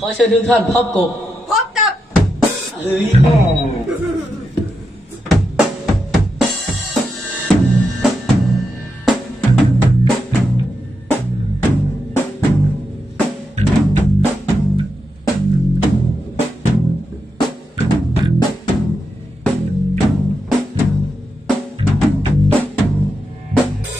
ขอเชิญทุกท่านพบกับพบกับเฮ้ย